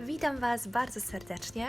Witam Was bardzo serdecznie.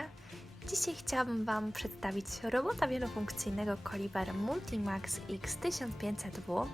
Dzisiaj chciałabym Wam przedstawić robota wielofunkcyjnego Koliber Multimax X1500W.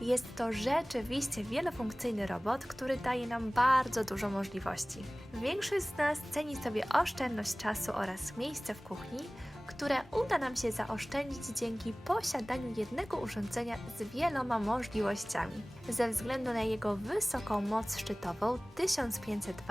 Jest to rzeczywiście wielofunkcyjny robot, który daje nam bardzo dużo możliwości. Większość z nas ceni sobie oszczędność czasu oraz miejsce w kuchni, które uda nam się zaoszczędzić dzięki posiadaniu jednego urządzenia z wieloma możliwościami. Ze względu na jego wysoką moc szczytową 1500 W,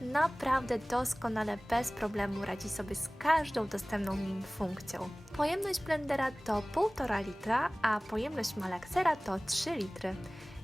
naprawdę doskonale bez problemu radzi sobie z każdą dostępną nim funkcją. Pojemność blendera to 1,5 litra, a pojemność malaksera to 3 litry.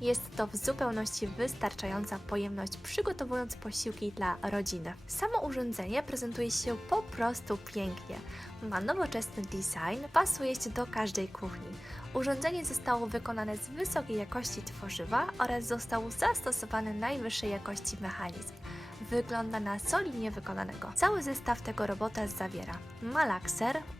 Jest to w zupełności wystarczająca pojemność przygotowując posiłki dla rodziny. Samo urządzenie prezentuje się po prostu pięknie. Ma nowoczesny design, pasuje się do każdej kuchni. Urządzenie zostało wykonane z wysokiej jakości tworzywa oraz został zastosowany najwyższej jakości mechanizm wygląda na solidnie wykonanego. Cały zestaw tego robota zawiera malakser,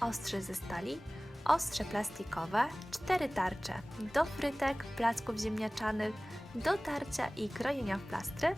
ostrze ze stali, ostrze plastikowe, cztery tarcze do frytek, placków ziemniaczanych, do tarcia i krojenia w plastry,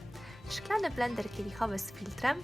szklany blender kielichowy z filtrem,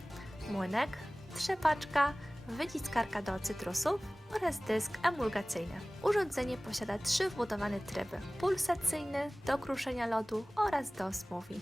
młynek, trzepaczka, wyciskarka do cytrusów oraz dysk emulgacyjny. Urządzenie posiada trzy wbudowane tryby: pulsacyjny, do kruszenia lodu oraz do smoothie.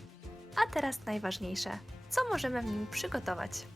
A teraz najważniejsze, co możemy w nim przygotować.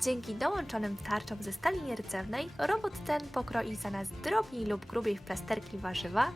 Dzięki dołączonym tarczom ze stali nierdzewnej, robot ten pokroi za nas drobniej lub grubiej w plasterki warzywa,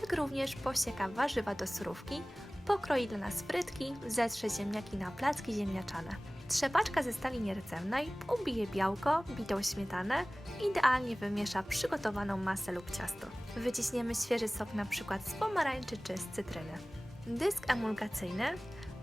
jak również posieka warzywa do surówki, pokroi dla nas frytki, zetrze ziemniaki na placki ziemniaczane. Trzepaczka ze stali nierdzewnej ubije białko, bitą śmietanę, idealnie wymiesza przygotowaną masę lub ciasto. Wyciśniemy świeży sok np. z pomarańczy czy z cytryny. Dysk emulgacyjny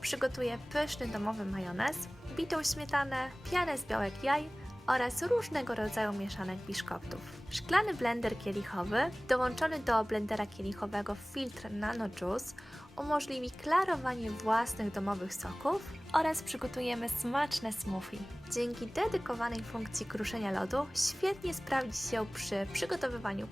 przygotuje pyszny domowy majonez, bitą śmietanę, pianę z białek jaj oraz różnego rodzaju mieszanek biszkoptów. Szklany blender kielichowy, dołączony do blendera kielichowego filtr Nano Juice umożliwi klarowanie własnych domowych soków oraz przygotujemy smaczne smoothie. Dzięki dedykowanej funkcji kruszenia lodu świetnie sprawdzi się przy przygotowywaniu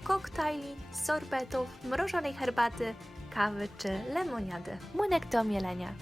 koktajli, sorbetów, mrożonej herbaty, kawy czy lemoniady. Młynek do mielenia.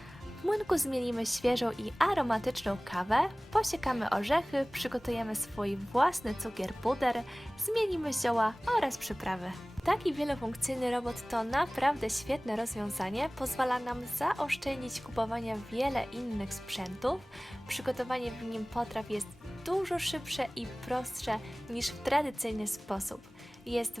W młynku zmielimy świeżą i aromatyczną kawę, posiekamy orzechy, przygotujemy swój własny cukier puder, zmienimy zioła oraz przyprawy. Taki wielofunkcyjny robot to naprawdę świetne rozwiązanie, pozwala nam zaoszczędzić kupowania wiele innych sprzętów. Przygotowanie w nim potraw jest dużo szybsze i prostsze niż w tradycyjny sposób. Jest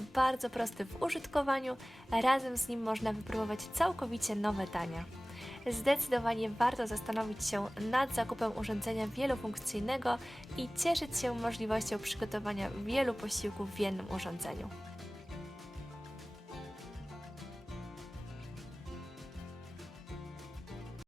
bardzo prosty w użytkowaniu, razem z nim można wypróbować całkowicie nowe dania. Zdecydowanie warto zastanowić się nad zakupem urządzenia wielofunkcyjnego i cieszyć się możliwością przygotowania wielu posiłków w jednym urządzeniu.